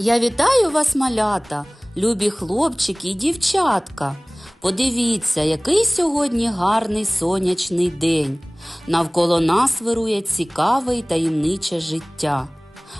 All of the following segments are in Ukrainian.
Я вітаю вас, малята, любі хлопчики і дівчатка. Подивіться, який сьогодні гарний сонячний день. Навколо нас вирує цікаве і таємниче життя.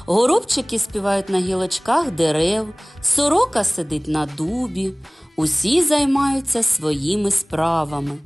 Горобчики співають на гілочках дерев, сорока сидить на дубі, усі займаються своїми справами.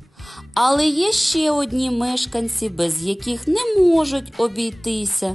Але є ще одні мешканці, без яких не можуть обійтися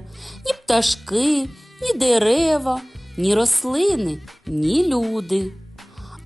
ні пташки, ні дерева, ні рослини, ні люди.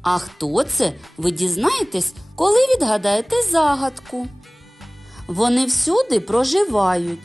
А хто це, ви дізнаєтесь, коли відгадаєте загадку. Вони всюди проживають,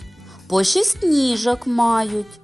по шість ніжок мають,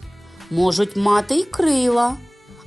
можуть мати й крила,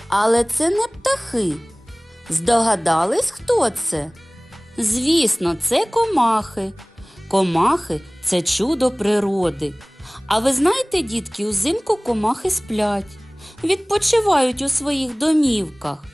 але це не птахи. Здогадались, хто це? Звісно, це комахи. Комахи це чудо природи. А ви знаєте, дітки, узимку комахи сплять, відпочивають у своїх домівках.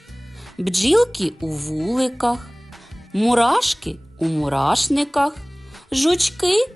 Бджілки у вуликах, мурашки у мурашниках, жучки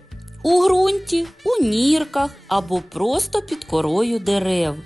у ґрунті, у нірках або просто під корою дерев,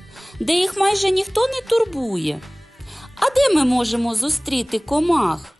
де їх майже ніхто не турбує. А де ми можемо зустріти комах?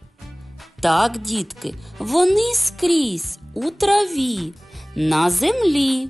Так, дітки, вони скрізь у траві, на землі,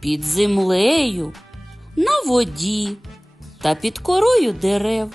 під землею, на воді та під корою дерев.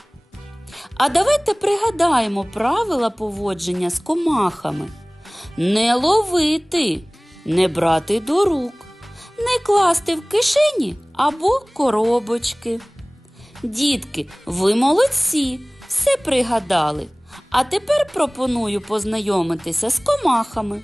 А давайте пригадаємо правила поводження з комахами. Не ловити, не брати до рук, не класти в кишені або коробочки. Дітки, ви молодці, все пригадали. А тепер пропоную познайомитися з комахами.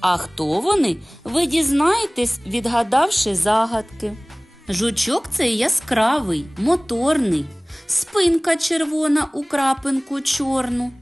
А хто вони, ви дізнаєтесь, відгадавши загадки. Жучок цей яскравий, моторний, спинка червона у крапинку чорну.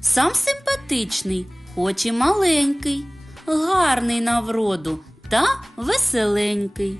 Сам симпатичний, хоч і маленький, гарний на вроду та веселенький.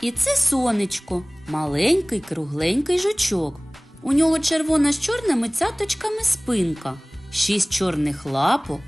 І це сонечко, маленький кругленький жучок. У нього червона з чорними цяточками спинка, шість чорних лапок.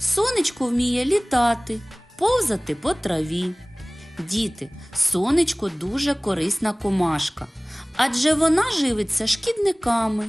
Сонечко вміє літати, повзати по траві. Діти, сонечко дуже корисна комашка, адже вона живиться шкідниками,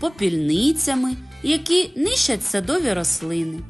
попільницями, які нищать садові рослини.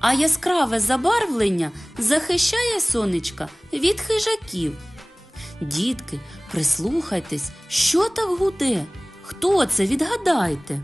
А яскраве забарвлення захищає сонечка від хижаків. Дітки, прислухайтесь, що так гуде? Хто це відгадайте?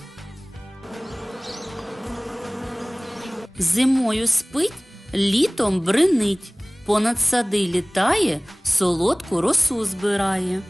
Зимою спить, літом бринить, понад сади літає, солодку росу збирає.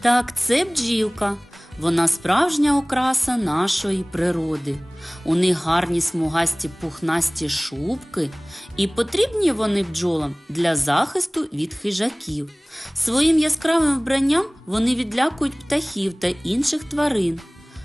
Так, це бджілка. Вона справжня окраса нашої природи. У них гарні смугасті пухнасті шубки, і потрібні вони бджолам для захисту від хижаків. Своїм яскравим вбранням вони відлякують птахів та інших тварин.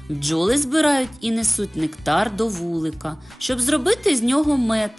Бджоли збирають і несуть нектар до вулика, щоб зробити з нього мед.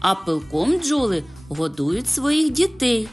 А пилком бджоли годують своїх дітей.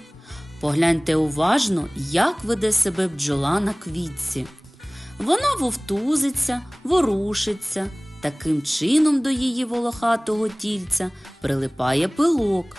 Погляньте уважно, як веде себе бджола на квітці. Вона вовтузиться, ворушиться, таким чином до її волохатого тільця прилипає пилок.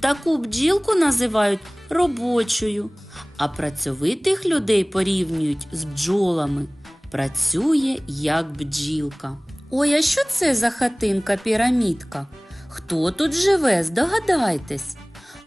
Таку бджілку називають робочою, а працьовитих людей порівнюють з бджолами. Працює як бджілка. Ой, а що це за хатинка пірамідка? Хто тут живе, здогадайтесь.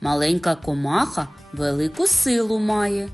Маленька комаха велику силу має.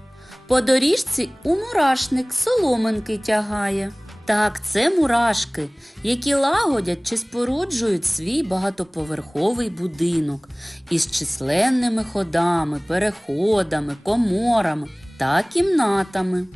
По доріжці у мурашник соломинки тягає. Так, це мурашки, які лагодять чи споруджують свій багатоповерховий будинок із численними ходами, переходами, коморами та кімнатами.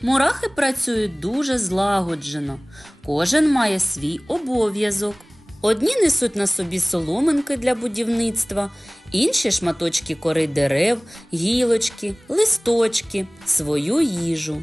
Мурахи працюють дуже злагоджено, кожен має свій обов'язок. Одні несуть на собі соломинки для будівництва, інші шматочки кори дерев, гілочки, листочки, свою їжу.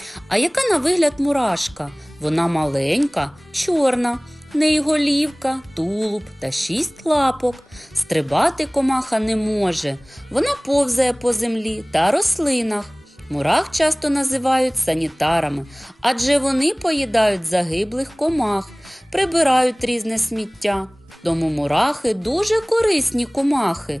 А яка на вигляд мурашка? Вона маленька, чорна, неї голівка, тулуб та шість лапок. Стрибати комаха не може. Вона повзає по землі та рослинах. Мурах часто називають санітарами, адже вони поїдають загиблих комах, прибирають різне сміття. Тому мурахи дуже корисні комахи.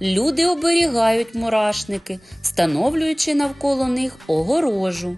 Люди оберігають мурашники, встановлюючи навколо них огорожу.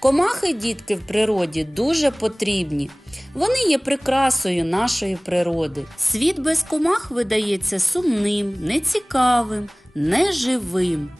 Комахи, дітки, в природі дуже потрібні. Вони є прикрасою нашої природи. Світ без комах видається сумним, нецікавим, неживим.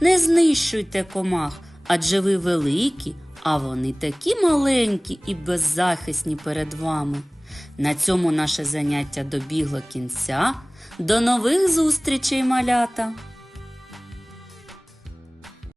Не знищуйте комах, адже ви великі, а вони такі маленькі і беззахисні перед вами. На цьому наше заняття добігло кінця. До нових зустрічей, малята!